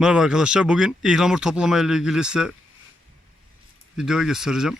Merhaba arkadaşlar. Bugün ihlamur toplama ile ilgili size videoyu göstereceğim.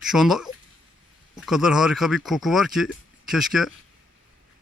Şu anda o kadar harika bir koku var ki keşke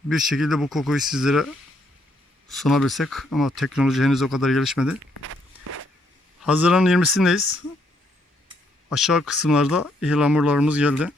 bir şekilde bu kokuyu sizlere sunabilsek ama teknoloji henüz o kadar gelişmedi. Haziran 20'sindeyiz. Aşağı kısımlarda ihlamurlarımız geldi.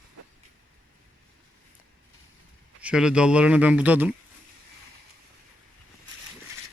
Şöyle dallarını ben budadım.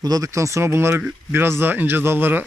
Budadıktan sonra bunları bir- biraz daha ince dallara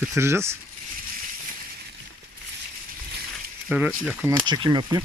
getireceğiz. Şöyle yakından çekim yapayım.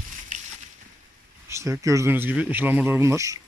İşte gördüğünüz gibi ihlamurlar bunlar.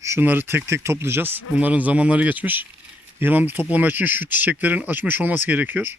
Şunları tek tek toplayacağız. Bunların zamanları geçmiş. İhlamur toplama için şu çiçeklerin açmış olması gerekiyor.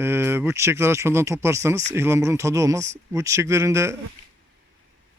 Ee, bu çiçekler açmadan toplarsanız ihlamurun tadı olmaz. Bu çiçeklerin de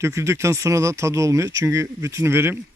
döküldükten sonra da tadı olmuyor. Çünkü bütün verim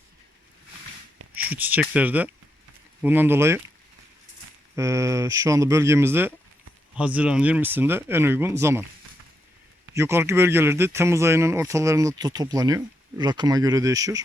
şu çiçeklerde. Bundan dolayı eee, şu anda bölgemizde Haziran 20'sinde en uygun zaman. Yukarıki bölgelerde Temmuz ayının ortalarında to- toplanıyor. Rakıma göre değişiyor.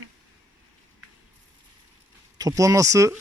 Toplanması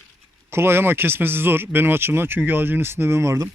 kolay ama kesmesi zor benim açımdan. Çünkü ağacın üstünde ben vardım.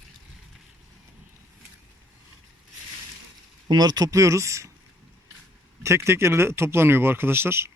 Bunları topluyoruz. Tek tek elde toplanıyor bu arkadaşlar.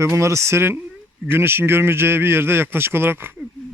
Ve bunları serin güneşin görmeyeceği bir yerde yaklaşık olarak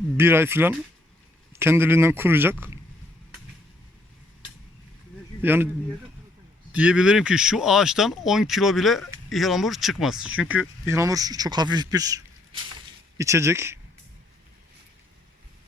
bir ay falan kendiliğinden kuruyacak. Yani diyebilirim ki şu ağaçtan 10 kilo bile ihlamur çıkmaz. Çünkü ihlamur çok hafif bir içecek.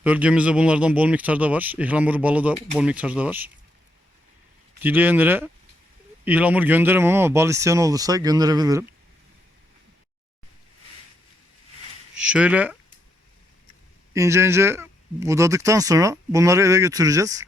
Bölgemizde bunlardan bol miktarda var. İhlamur balı da bol miktarda var. Dileyenlere ihlamur gönderemem ama bal isteyen olursa gönderebilirim. Şöyle ince ince budadıktan sonra bunları eve götüreceğiz.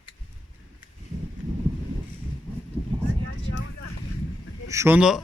Şu anda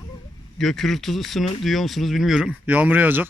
gök gürültüsünü duyuyor musunuz bilmiyorum. Yağmur yağacak.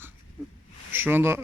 Şu anda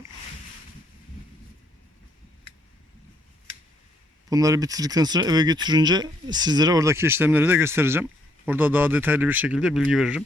bunları bitirdikten sonra eve götürünce sizlere oradaki işlemleri de göstereceğim. Orada daha detaylı bir şekilde bilgi veririm.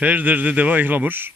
Her derde deva ihlamur.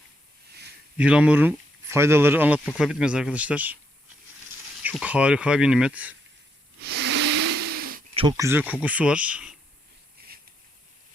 İhlamurun faydaları anlatmakla bitmez arkadaşlar. Çok harika bir nimet. Çok güzel kokusu var.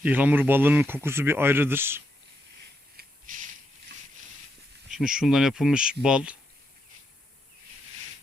İhlamur balının kokusu bir ayrıdır. Şimdi şundan yapılmış bal.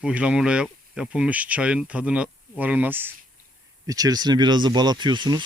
Bu ihlamurla yap- yapılmış çayın tadına varılmaz. İçerisine biraz da bal atıyorsunuz.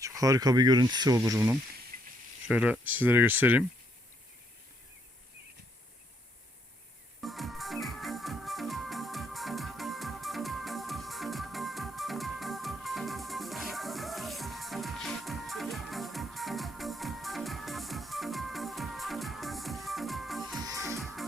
Çok harika bir görüntüsü olur bunun. Şöyle sizlere göstereyim.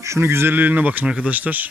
Şunun güzelliğine bakın arkadaşlar.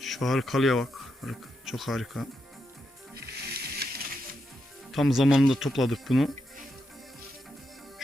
Şu harikalıya bak. Harika. Çok harika. Tam zamanında topladık bunu.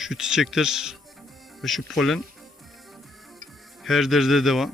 Şu çiçekler ve şu polen her derde devam.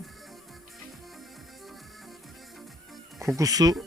Kokusu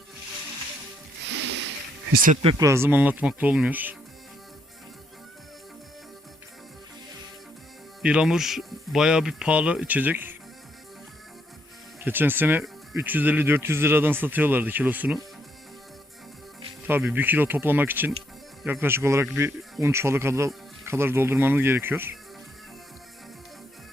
hissetmek lazım, anlatmakla olmuyor. İlamur bayağı bir pahalı içecek. Geçen sene 350-400 liradan satıyorlardı kilosunu. Tabii bir kilo toplamak için yaklaşık olarak bir 10 çuvalı kadar, kadar doldurmanız gerekiyor.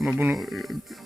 Ama bunu e,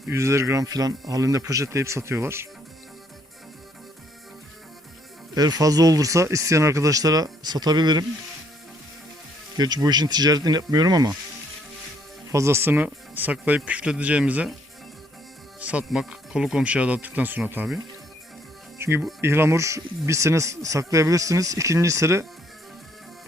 yüzler gram falan halinde poşetleyip satıyorlar. Eğer fazla olursa isteyen arkadaşlara satabilirim. Gerçi bu işin ticaretini yapmıyorum ama fazlasını saklayıp küfledeceğimize satmak kolu komşuya dağıttıktan sonra tabi. Çünkü bu ihlamur bir sene saklayabilirsiniz. İkinci sene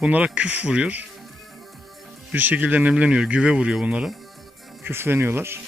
bunlara küf vuruyor. Bir şekilde nemleniyor. Güve vuruyor bunlara. Küfleniyorlar.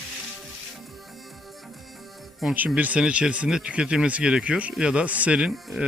Onun için bir sene içerisinde tüketilmesi gerekiyor. Ya da serin e,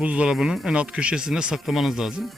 buzdolabının en alt köşesinde saklamanız lazım.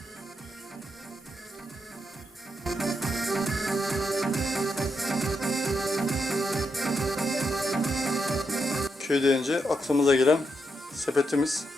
Köy deyince aklımıza gelen sepetimiz.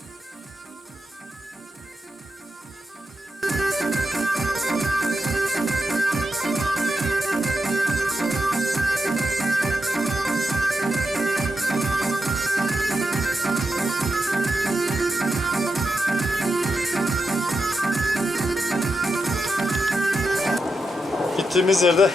Gittiğimiz yerde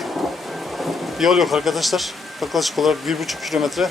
yol yok arkadaşlar. Yaklaşık olarak bir buçuk kilometre.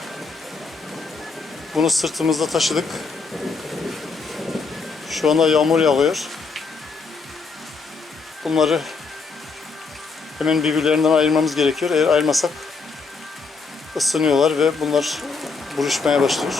Bunu sırtımızda taşıdık. Şu anda yağmur yağıyor. Bunları hemen birbirlerinden ayırmamız gerekiyor. Eğer ayırmasak ısınıyorlar ve bunlar buruşmaya başlıyor.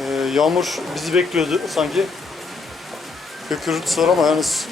Ee, yağmur bizi bekliyordu sanki. Gök gürültüsü var ama henüz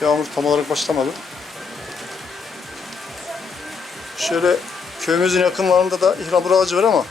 yağmur tam olarak başlamadı. Şöyle köyümüzün yakınlarında da ihlamur ağacı var ama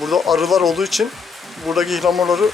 burada arılar olduğu için buradaki ihlamurları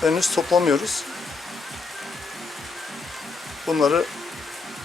henüz toplamıyoruz. Bunları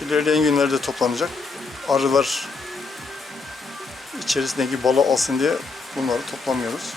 ilerleyen günlerde toplanacak. Arılar içerisindeki balı alsın diye bunları toplamıyoruz.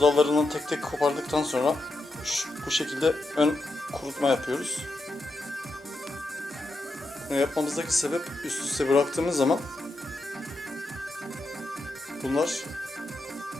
Dallarından tek tek kopardıktan sonra şu- bu şekilde ön kurutma yapıyoruz. Bunu yapmamızdaki sebep üst üste bıraktığımız zaman bunlar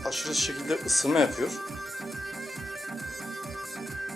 aşırı şekilde ısınma yapıyor.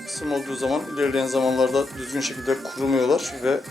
Isınma olduğu zaman ilerleyen zamanlarda düzgün şekilde kurumuyorlar ve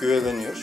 güveleniyor.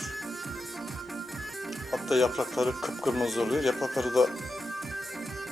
Hatta yaprakları kıpkırmızı oluyor. Yaprakları da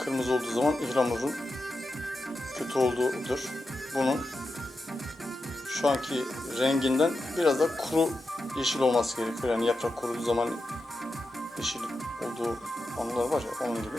kırmızı olduğu zaman ihlamurun kötü olduğudur. Bunun şu anki renginden biraz da kuru yeşil olması gerekiyor. Yani yaprak kuruduğu zaman yeşil olduğu anlar var ya onun gibi.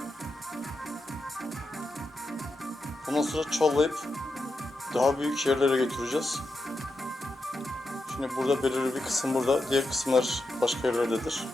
Bundan sonra çollayıp daha büyük yerlere götüreceğiz. Şimdi burada belirli bir kısım burada, diğer kısımlar başka yerlerdedir.